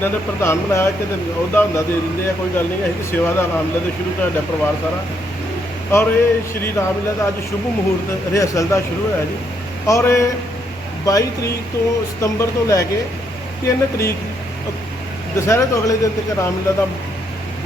ਇਹਨਾਂ ਨੇ ਪ੍ਰਧਾਨ ਬਣਾਇਆ ਕਿਤੇ ਅਹੁਦਾ ਹੁੰਦਾ ਦੇ ਦਿੰਦੇ ਆ, ਕੋਈ ਗੱਲ ਨਹੀਂ, ਅਸੀਂ ਸੇਵਾ ਦਾ ਨਾਮ ਲੈਦੇ ਸ਼ੁਰੂ ਤੋਂ ਸਾਡਾ ਪਰਿਵਾਰ ਸਾਰਾ। ਔਰ ਇਹ ਸ਼੍ਰੀ ਰਾਮਲੀਲਾ ਦਾ ਅੱਜ ਸ਼ੁਭ ਮਹੂਰਤ ਰਿਹਰਸਲ ਦਾ ਸ਼ੁਰੂ ਹੋਇਆ ਜੀ। ਔਰ ਇਹ 22 ਤਰੀਕ ਤੋਂ ਸਤੰਬਰ ਤੋਂ ਲੈ ਕੇ 3 ਤਰੀਕ, ਦੁਸਹਿਰੇ ਤੋਂ ਅਗਲੇ ਦਿਨ ਤੱਕ ਰਾਮਲੀਲਾ ਦਾ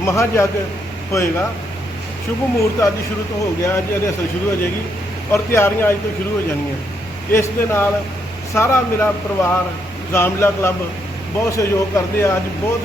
ਮਹਾਯੱਗ ਹੋਏਗਾ। ਸ਼ੁਭ ਮਹੂਰਤ ਅੱਜ ਸ਼ੁਰੂ ਤੋਂ ਹੋ ਗਿਆ, ਅੱਜ ਰਿਹਰਸਲ ਸ਼ੁਰੂ ਹੋ ਜਾਏਗੀ ਔਰ ਤਿਆਰੀਆਂ ਅੱਜ ਤੋਂ ਸ਼ੁਰੂ ਹੋ ਜਾਣਗੀਆਂ। ਇਸ ਦੇ ਨਾਲ ਸਾਰਾ ਮੇਰਾ ਪਰਿਵਾਰ ਰਾਮਲੀਲਾ ਕਲੱਬ ਬਹੁਤ ਸਹਿਯੋਗ ਕਰਦੇ ਆ। ਅੱਜ ਬਹੁਤ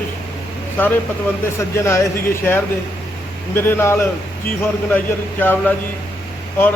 ਸਾਰੇ ਪਤਵੰਤੇ ਸੱਜਣ ਆਏ ਸੀਗੇ ਸ਼ਹਿਰ ਦੇ। ਮੇਰੇ ਨਾਲ ਚੀਫ ਆਰਗੇਨਾਈਜ਼ਰ ਚਾਵਲਾ ਜੀ ਔਰ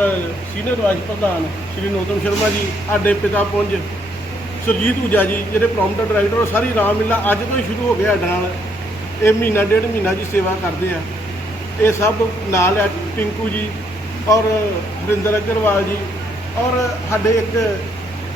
ਸੀਨੀਅਰ ਵਾਈਸ ਪ੍ਰਧਾਨ ਸ਼੍ਰੀ ਨੋਤਮ ਸ਼ਰਮਾ ਜੀ, ਸਾਡੇ ਪਿਤਾ ਪੁੰਜ ਸੁਰਜੀਤ ਊਜਾ ਜੀ, ਜਿਹੜੇ ਪ੍ਰੋਮਟਰ ਡਾਇਰੈਕਟਰ ਉਹ ਸਾਰੀ ਰਾਮਲੀਲਾ ਅੱਜ ਤੋਂ ਹੀ ਸ਼ੁਰੂ ਹੋ ਗਿਆ ਸਾਡੇ ਨਾਲ। ਇਹ ਮਹੀਨਾ, ਡੇਢ ਮਹੀਨਾ ਜੀ ਸੇਵਾ ਕਰਦੇ ਆ। ਇਹ ਸਭ ਨਾਲ ਹੈ ਪਿੰਕੂ ਜੀ ਔਰ ਵਰਿੰਦਰ ਅਗਰਵਾਲ ਜੀ ਔਰ ਸਾਡੇ ਇੱਕ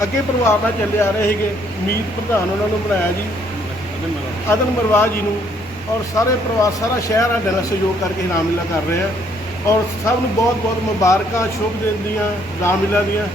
ਅੱਗੇ ਪਰਿਵਾਰ ਨਾਲ ਚੱਲੇ ਆ ਰਹੇ ਸੀਗੇ। ਮੀਤ ਪ੍ਰਧਾਨ ਉਹਨਾਂ ਨੂੰ ਬਣਾਇਆ ਜੀ। ਅਦਨ ਮਰਵਾ ਜੀ ਨੂੰ ਔਰ ਸਾਰੇ ਪਰਿਵਾਰ, ਸਾਰਾ ਸ਼ਹਿਰ ਸਾਡੇ ਨਾਲ ਸਹਿਯੋਗ ਕਰਕੇ ਰਾਮਲੀਲਾ ਕਰ ਰਹੇ ਆ। ਔਰ ਸਭ ਨੂੰ ਬਹੁਤ ਬਹੁਤ ਮੁਬਾਰਕਾਂ, ਸ਼ੁਭ ਦਿਨ ਦੀਆਂ ਰਾਮਲੀਲਾ ਦੀਆਂ।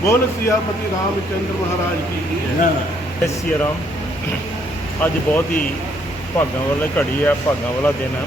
ਬੋਲ ਸਿਆਪਤੀ ਰਾਮਚੰਦਰ ਮਹਾਰਾਜ ਕੀ ਜੈ। ਐਸੀ ਰਾਮ। ਅੱਜ ਬਹੁਤ ਹੀ ਭਾਗਾਂ ਵਾਲਾ ਘੜੀ ਹੈ ਭਾਗਾਂ ਵਾਲਾ ਦਿਨ ਹੈ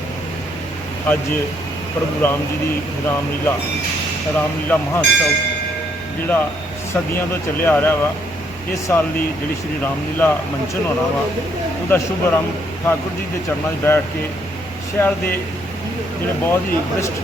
ਅੱਜ ਪ੍ਰਭੂ ਰਾਮ ਜੀ ਦੀ ਰਾਮਲੀਲਾ ਰਾਮਲੀਲਾ ਮਹਾਉਤਸਵ ਜਿਹੜਾ ਸਦੀਆਂ ਤੋਂ ਚੱਲਿਆ ਆ ਰਿਹਾ ਵਾ। ਇਸ ਸਾਲ ਦੀ ਜਿਹੜੀ ਸ਼੍ਰੀ ਰਾਮਲੀਲਾ ਮੰਚਨ ਹੋਣਾ ਵਾ, ਉਹਦਾ ਸ਼ੁਭ ਆਰੰਭ ਠਾਕੁਰ ਜੀ ਦੇ ਚਰਨਾਂ 'ਚ ਬੈਠ ਕੇ ਸ਼ਹਿਰ ਦੇ ਜਿਹੜੇ ਬਹੁਤ ਹੀ ਵਰਿਸ਼ਟ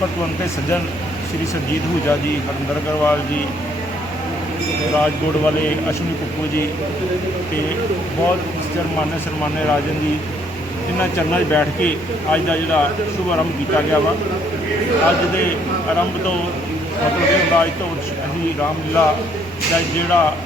ਪਤਵੰਤੇ ਸੱਜਣ ਸ਼੍ਰੀ ਸੰਜੀਤ ਹੂਜਾ ਜੀ, ਹਰਿੰਦਰ ਅਗਰਵਾਲ ਜੀ ਰਾਜਗੋੜ ਵਾਲੇ ਅਸ਼ਵਨੀ ਕੁੱਪੂ ਜੀ ਤੇ ਬਹੁਤ ਸਰਮਾਨੇ ਸਰਮਾਨੇ ਰਾਜਨ ਜੀ ਇਹਨਾਂ ਚਰਨਾਂ 'ਚ ਬੈਠ ਕੇ ਅੱਜ ਦਾ ਜਿਹੜਾ ਸ਼ੁਭ ਆਰੰਭ ਕੀਤਾ ਗਿਆ ਵਾ। ਅੱਜ ਦੇ ਆਰੰਭ ਤੋਂ ਮਤਲਬ ਇਹ ਹੁੰਦਾ ਅੱਜ ਤੋਂ ਅਸੀਂ ਰਾਮਲੀਲਾ ਦਾ ਜਿਹੜਾ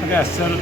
ਖਗੈਸਰ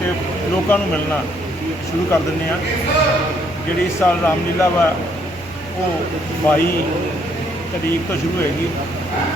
ਤੇ ਲੋਕਾਂ ਨੂੰ ਮਿਲਣਾ ਸ਼ੁਰੂ ਕਰ ਦਿੰਦੇ ਆ ਜਿਹੜੀ ਇਸ ਸਾਲ ਰਾਮਲੀਲਾ ਵਾ, ਉਹ 22 ਤਰੀਕ ਤੋਂ ਸ਼ੁਰੂ ਹੋਏਗੀ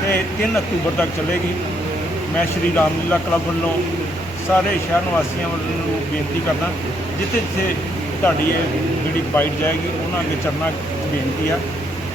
ਤੇ 3 ਅਕਤੂਬਰ ਤੱਕ ਚੱਲੇਗੀ। ਮੈਂ ਸ਼੍ਰੀ ਰਾਮਲੀਲਾ ਕਲੱਬ ਵੱਲੋਂ ਸਾਰੇ ਸ਼ਹਿਰ ਨਿਵਾਸੀਆਂ ਨੂੰ ਬੇਨਤੀ ਕਰਦਾ, ਜਿੱਥੇ ਜਿੱਥੇ ਤੁਹਾਡੀ ਇਹ ਜਿਹੜੀ ਬਾਈਟ ਜਾਏਗੀ, ਉਹਨਾਂ ਅੱਗੇ ਚਰਨਾ ਬੇਨਤੀ ਆ।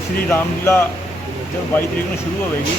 ਸ਼੍ਰੀ ਰਾਮਲੀਲਾ ਜਦ 22 ਤਰੀਕ ਨੂੰ ਸ਼ੁਰੂ ਹੋਵੇਗੀ,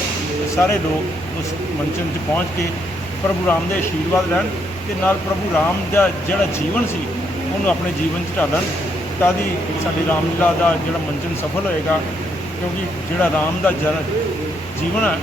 ਸਾਰੇ ਲੋਕ ਉਸ ਮੰਚਨ 'ਚ ਪਹੁੰਚ ਕੇ ਪ੍ਰਭੂ ਰਾਮ ਦੇ ਆਸ਼ੀਰਵਾਦ ਲੈਣ ਤੇ ਨਾਲ ਪ੍ਰਭੂ ਰਾਮ ਦਾ ਜਿਹੜਾ ਜੀਵਨ ਸੀ, ਉਹਨੂੰ ਆਪਣੇ ਜੀਵਨ 'ਚ ਢਾਲਣ। ਤਾਂ ਦੀ ਸਾਡੀ ਰਾਮਲੀਲਾ ਦਾ ਜਿਹੜਾ ਮੰਚਨ ਸਫਲ ਹੋਏਗਾ, ਕਿਉਂਕਿ ਜਿਹੜਾ ਰਾਮ ਦਾ ਜਨ ਜੀਵਨ ਹੈ,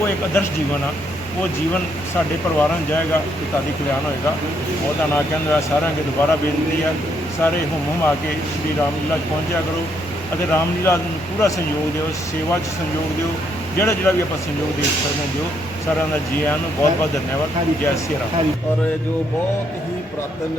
ਉਹ ਇੱਕ ਆਦਰਸ਼ ਜੀਵਨ ਆ। ਉਹ ਜੀਵਨ ਸਾਡੇ ਪਰਿਵਾਰਾਂ 'ਚ ਜਾਏਗਾ ਤੇ ਤੁਹਾਡੀ ਕਲਿਆਣ ਹੋਏਗਾ। ਉਹਦਾ ਨਾਂ ਕਹਿੰਦਾ, ਸਾਰਿਆਂ ਅੱਗੇ ਦੁਬਾਰਾ ਬੇਨਤੀ ਹੈ, ਸਾਰੇ ਹੁਮ ਹੁਮ ਆ ਕੇ ਸ਼੍ਰੀ ਰਾਮਲੀਲਾ 'ਚ ਪਹੁੰਚਿਆ ਕਰੋ। ਅਤੇ ਰਾਮਲੀਲਾ ਨੂੰ ਪੂਰਾ ਸਹਿਯੋਗ ਦਿਓ ਸੇਵਾ 'ਚ ਸਹਿਯੋਗ ਦਿਓ ਜਿਹੜਾ ਜਿਹੜਾ ਵੀ ਆਪਾਂ ਸਹਿਯੋਗ ਦੇ ਸਕਦੇ ਹਾਂ ਦਿਓ। ਸਾਰਿਆਂ ਦਾ ਜੀ ਆਇਆਂ ਨੂੰ ਬਹੁਤ ਬਹੁਤ ਧੰਨਵਾਦ। ਜੈ ਸ਼੍ਰੀ ਰਾਮ। ਔਰ ਜੋ ਬਹੁਤ ਹੀ ਪੁਰਾਤਨ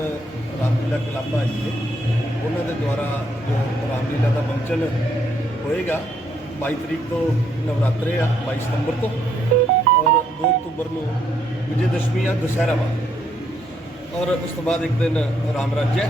ਰਾਮਲੀਲਾ ਕਲੱਬ ਹੈ ਜੀ ਉਹਨਾਂ ਦੇ ਦੁਆਰਾ ਜੋ ਰਾਮਲੀਲਾ ਦਾ ਮੰਚਨ ਹੋਏਗਾ 22 ਤਰੀਕ ਤੋਂ ਨਵਰਾਤਰੇ ਆ 22 ਸਤੰਬਰ ਤੋਂ। ਔਰ 2 ਅਕਤੂਬਰ ਨੂੰ ਵਿਜੇ ਦਸ਼ਮੀ ਆ ਦੁਸਹਿਰਾ ਵਾ ਔਰ ਉਸ ਤੋਂ ਬਾਅਦ ਇੱਕ ਦਿਨ ਰਾਮ ਰਾਜ ਹੈ।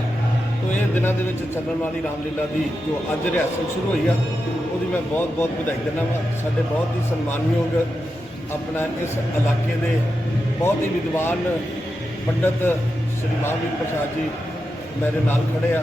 ਤੋ ਇਹ ਦਿਨਾਂ ਦੇ ਵਿੱਚ ਚੱਲਣ ਵਾਲੀ ਰਾਮਲੀਲਾ ਦੀ ਜੋ ਅੱਜ ਰਿਹਰਸਲ ਸ਼ੁਰੂ ਹੋਈ ਆ, ਉਹਦੀ ਮੈਂ ਬਹੁਤ ਬਹੁਤ ਵਧਾਈ ਦਿੰਦਾ ਵਾਂ। ਸਾਡੇ ਬਹੁਤ ਹੀ ਸਨਮਾਨਯੋਗ ਆਪਣਾ ਇਸ ਇਲਾਕੇ ਦੇ ਬਹੁਤ ਹੀ ਵਿਦਵਾਨ ਪੰਡਤ ਸ਼੍ਰੀ ਮਹਾਵੀਰ ਪ੍ਰਸਾਦ ਜੀ ਮੇਰੇ ਨਾਲ ਖੜੇ ਆ।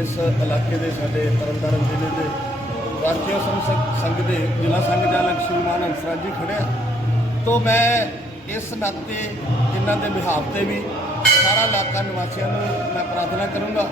ਇਸ ਇਲਾਕੇ ਦੇ ਸਾਡੇ ਤਰਨਤਾਰਨ ਜ਼ਿਲ੍ਹੇ ਦੇ ਰਾਸ਼ਟਰੀ ਸੰਘ ਸੰਘ ਦੇ ਜ਼ਿਲ੍ਹਾ ਸੰਘ ਚਾਲਕ ਸ਼੍ਰੀਮਾਨ ਹੰਸਰਾਜ ਜੀ ਖੜੇ ਆ। ਤੋ ਮੈਂ ਇਸ ਨਾਤੇ ਇਹਨਾਂ ਦੇ ਬਿਹਾਫ ਤੇ ਵੀ ਇਲਾਕਾ ਨਿਵਾਸੀਆਂ ਨੂੰ ਮੈਂ ਪ੍ਰਾਰਥਨਾ ਕਰੂੰਗਾ,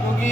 ਕਿਉਂਕਿ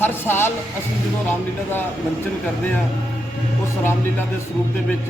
ਹਰ ਸਾਲ ਅਸੀਂ ਜਦੋਂ ਰਾਮਲੀਲਾ ਦਾ ਮੰਚਨ ਕਰਦੇ ਆ ਉਸ ਰਾਮਲੀਲਾ ਦੇ ਸਰੂਪ ਦੇ ਵਿੱਚ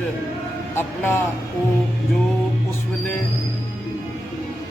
ਆਪਣਾ ਉਹ ਜੋ ਉਸ ਵੇਲੇ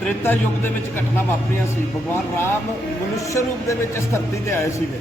ਤ੍ਰੇਤਾ ਯੁੱਗ ਦੇ ਵਿੱਚ ਘਟਨਾ ਵਾਪਰੀਆਂ ਸੀ, ਭਗਵਾਨ ਰਾਮ ਮਨੁੱਖ ਰੂਪ ਦੇ ਵਿੱਚ ਇਸ ਧਰਤੀ ਤੇ ਆਏ ਸੀਗੇ।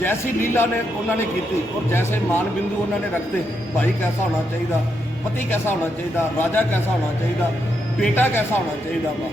ਜੈਸੀ ਲੀਲਾ ਨੇ ਉਹਨਾਂ ਨੇ ਕੀਤੀ ਔਰ ਜੈਸੇ ਮਾਨ ਬਿੰਦੂ ਉਹਨਾਂ ਨੇ ਰੱਖਦੇ ਭਾਈ ਕੈਸਾ ਹੋਣਾ ਚਾਹੀਦਾ, ਪਤੀ ਕੈਸਾ ਹੋਣਾ ਚਾਹੀਦਾ, ਰਾਜਾ ਕੈਸਾ ਹੋਣਾ ਚਾਹੀਦਾ, ਬੇਟਾ ਕੈਸਾ ਹੋਣਾ ਚਾਹੀਦਾ ਵਾ।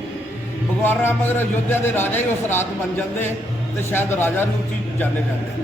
ਭਗਵਾਨ ਰਾਮ ਅਗਰ ਅਯੋਧਿਆ ਦੇ ਰਾਜਾ ਹੀ ਉਸ ਰਾਤ ਬਣ ਜਾਂਦੇ ਤੇ ਸ਼ਾਇਦ ਰਾਜਾ ਨੂੰ ਉੱਚੀ ਜਾਣੇ ਜਾਂਦੇ।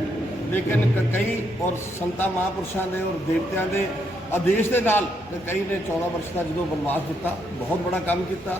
ਲੇਕਿਨ ਕਈ ਔਰ ਸੰਤਾਂ ਮਹਾਂਪੁਰਸ਼ਾਂ ਦੇ ਔਰ ਦੇਵਤਿਆਂ ਦੇ ਆਦੇਸ਼ ਦੇ ਨਾਲ ਕਈ ਨੇ 14 ਵਰਸ਼ ਦਾ ਜਦੋਂ ਬਨਵਾਸ ਦਿੱਤਾ, ਬਹੁਤ ਬੜਾ ਕੰਮ ਕੀਤਾ।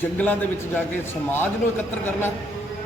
ਜੰਗਲਾਂ ਦੇ ਵਿੱਚ ਜਾ ਕੇ ਸਮਾਜ ਨੂੰ ਇਕੱਤਰ ਕਰਨਾ,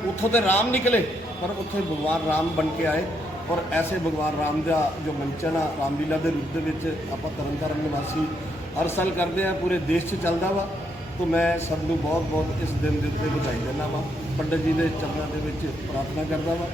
ਉੱਥੋਂ ਤੇ ਰਾਮ ਨਿਕਲੇ, ਪਰ ਉੱਥੇ ਭਗਵਾਨ ਰਾਮ ਬਣ ਕੇ ਆਏ। ਔਰ ਐਸੇ ਭਗਵਾਨ ਰਾਮ ਦਾ ਜੋ ਮੰਚਨ ਆ, ਰਾਮਲੀਲਾ ਦੇ ਰੂਪ ਦੇ ਵਿੱਚ ਆਪਾਂ ਤਰਨਤਾਰਨ ਨਿਵਾਸੀ ਹਰ ਸਾਲ ਕਰਦੇ ਆ, ਪੂਰੇ ਦੇਸ਼ 'ਚ ਚੱਲਦਾ ਵਾ। ਤੋਂ ਮੈਂ ਸਭ ਨੂੰ ਬਹੁਤ ਬਹੁਤ ਇਸ ਦਿਨ ਦੇ ਉੱਤੇ ਵਧਾਈ ਦਿੰਦਾ ਵਾਂ। ਪੰਡਤ ਜੀ ਦੇ ਚਰਨਾਂ ਦੇ ਵਿੱਚ ਪ੍ਰਾਰਥਨਾ ਕਰਦਾ ਵਾਂ।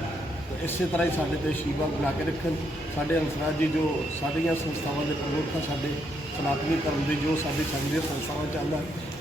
ਤੇ ਇਸੇ ਤਰ੍ਹਾਂ ਹੀ ਸਾਡੇ ਤੇ ਆਸ਼ੀਰਵਾਦ ਬਣਾ ਕੇ ਰੱਖਣ। ਸਾਡੇ ਅੰਸਰਾਜ ਜੀ ਜੋ ਸਾਡੀਆਂ ਸੰਸਥਾਵਾਂ ਦੇ ਪ੍ਰਮੁੱਖ ਆ, ਸਾਡੇ ਸਨਾਤਨੀ ਧਰਮ ਦੇ ਜੋ ਸਾਡੀ ਸੰਘ ਸੰਸਥਾਵਾਂ ਚੱਲਦਾ,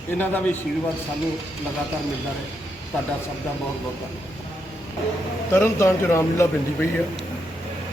ਇਹਨਾਂ ਦਾ ਵੀ ਆਸ਼ੀਰਵਾਦ ਸਾਨੂੰ ਲਗਾਤਾਰ ਮਿਲਦਾ ਰਹੇ। ਤੁਹਾਡਾ ਸਭ ਦਾ ਬਹੁਤ ਬਹੁਤ ਧੰਨਵਾਦ। ਤਰਨਤਾਰਨ ਚ ਰਾਮਲੀਲਾ ਪੈਂਦੀ ਪਈ ਆ,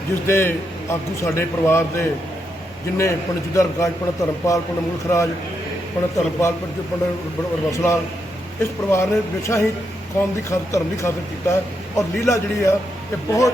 ਜਿਸ ਦੇ ਆਗੂ ਸਾਡੇ ਪਰਿਵਾਰ ਦੇ ਜਿਨੇ ਪਿੰਡ ਜੁਦਰ ਵਿਕਾਸ ਧਰਮਪਾਲ ਪਿੰਡ ਮੁਲਖਰਾਜ ਪਿੰਡ ਧਰਮਪਾਲ ਪਿੰਡ ਪਿੰਡ ਵਸਲਾ ਇਸ ਪਰਿਵਾਰ ਨੇ ਹਮੇਸ਼ਾ ਹੀ ਕੌਮ ਦੀ ਖਾਤਰ, ਧਰਮ ਦੀ ਖਾਤਰ ਕੀਤਾ ਔਰ ਲੀਲਾ ਜਿਹੜੀ ਆ, ਇਹ ਬਹੁਤ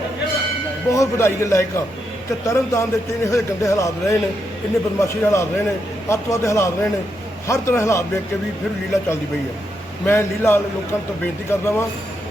ਬਹੁਤ ਵਧਾਈ ਦੇ ਲਾਇਕ ਆ ਕਿ ਤਰਨਤਾਰਨ ਦੇ ਵਿੱਚ ਇੰਨੇ ਹੋਏ ਗੰਦੇ ਹਾਲਾਤ ਰਹੇ ਨੇ, ਇੰਨੇ ਬਦਮਾਸ਼ੀ ਦੇ ਹਾਲਾਤ ਰਹੇ ਨੇ, ਅੱਤਵਾਦ ਦੇ ਹਾਲਾਤ ਰਹੇ ਨੇ, ਹਰ ਤਰ੍ਹਾਂ ਹਾਲਾਤ ਵੇਖ ਕੇ ਵੀ ਫਿਰ ਲੀਲਾ ਚੱਲਦੀ ਪਈ ਆ ਮੈਂ ਲੀਲਾ ਵਾਲੇ ਲੋਕਾਂ ਤੋਂ ਬੇਨਤੀ ਕਰਦਾ ਵਾਂ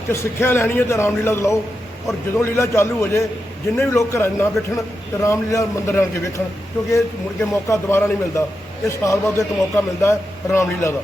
ਕਿ ਸਿੱਖਿਆ ਲੈਣੀ ਹੈ ਤੇ ਰਾਮਲੀਲਾ ਤੋਂ ਲਓ ਔਰ ਜਦੋਂ ਲੀਲਾ ਚਾਲੂ ਹੋ ਜੇ, ਜਿੰਨੇ ਵੀ ਲੋਕ ਘਰਾਂ 'ਚ ਨਾ ਬੈਠਣ ਤੇ ਰਾਮਲੀਲਾ ਮੰਦਿਰ ਆਣ ਕੇ ਵੇਖਣ, ਕਿਉਂਕਿ ਇਹ ਮੁੜ ਕੇ ਮੌਕਾ ਦੁਬਾਰਾ ਨਹੀਂ ਮਿਲਦਾ। ਇਹ ਸਾਲ ਬਾਅਦ ਇੱਕ ਮੌਕਾ ਮਿਲਦਾ ਹੈ ਰਾਮਲੀਲਾ ਦਾ।